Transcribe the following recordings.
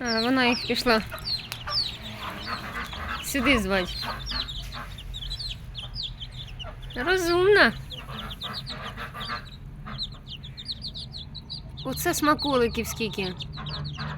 А, вона їх пішла сюди звати. Розумна. Оце смаколиків скільки.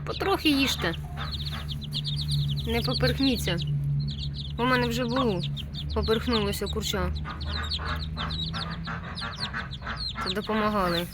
Потрохи їжте. Не поперхніться. У мене вже було. Поперхнулося курча. Це допомагали.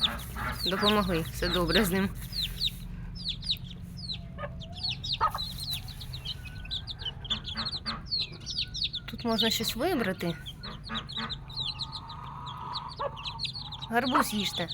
Допомогли. Все добре з ним. Можна щось вибрати. Гарбуз їжте.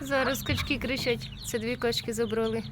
Зараз качки кричать. Це дві качки забрали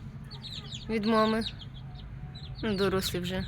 від мами. Ну, дорослі вже.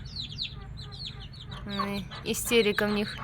Істерика в них.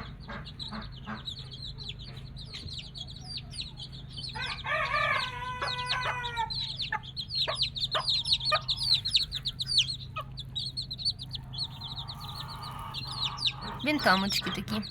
Вінтамочки такі.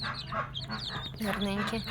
Гарненькі.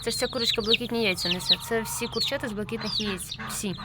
Це ж ця курочка блакитні яйця несе. Це всі курчата з блакитних яєць. Всі,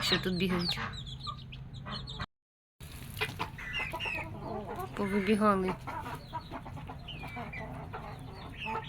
що тут бігають. Повибігали.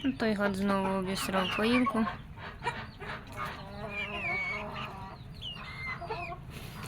Ну, Той гад знову обісрав поїлку.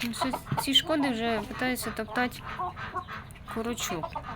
Ну, Ці шкоди вже питаються топтати курочок.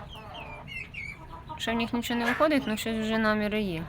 Що в них нічого не виходить, але щось вже наміри є.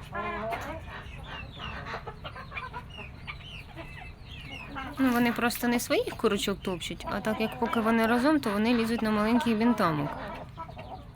Ну, вони просто не своїх курочок топчуть, а так як поки вони разом, то вони лізуть на маленький бінтамок.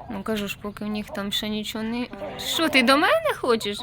Ну кажу ж, поки в них там ще нічого не. Що, ти до мене хочеш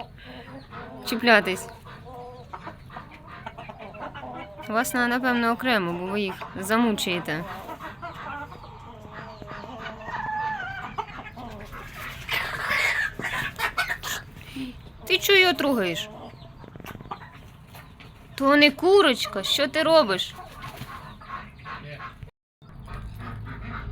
чіплятись? Вас напевно окремо, бо ви їх замучуєте. Ти чого його трогаєш? То не курочка, що ти робиш?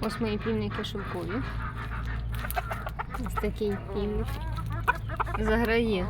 Ось мої півники шовкові. Ось такий півник. Заграє.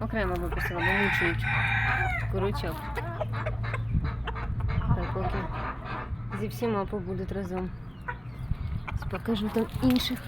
Окремо випустила, бо мучують курочок. Так, поки зі всіма побудуть разом. Покажу там інших.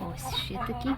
Ось ще такі.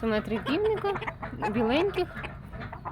Це мене три півника, біленьких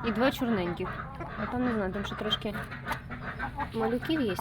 і два чорненьких. А там не знаю, там ще трошки малюків є.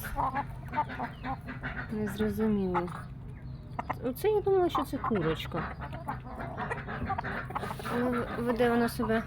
Не зрозуміло. Оце я думала, що це курочка. Веде вона себе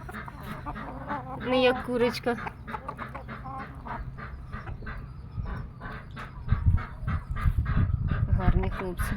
не як курочка. Гарні хлопці.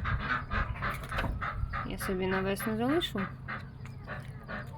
Я собі на весну залишу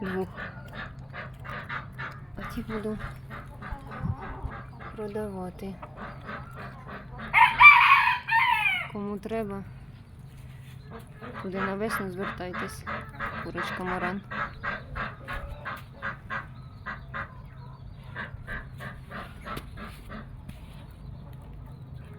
двох. А ті буду продавати. Кому треба, туди на весну звертайтесь. Курочка Маран.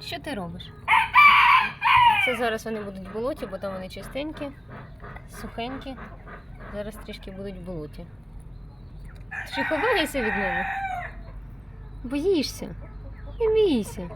Що ти робиш? Це зараз вони будуть в болоті, бо там вони чистенькі, сухенькі. Зараз трішки будуть болоті. Що ховаєшся від мене? Боїшся? Не бійся.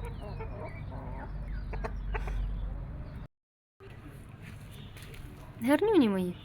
Гарнюні мої.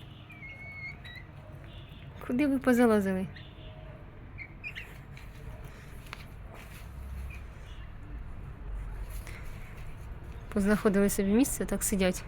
Куди ви позалазили? Познаходили собі місце, так сидять.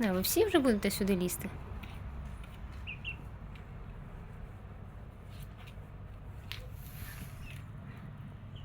А, ви всі вже будете сюди лізти?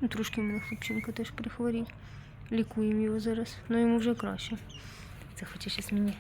Ну, трошки в мене хлопчинка теж прихворів. Лікуємо його зараз. Ну йому вже краще. Це хоче щось мені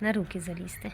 на руки залізти.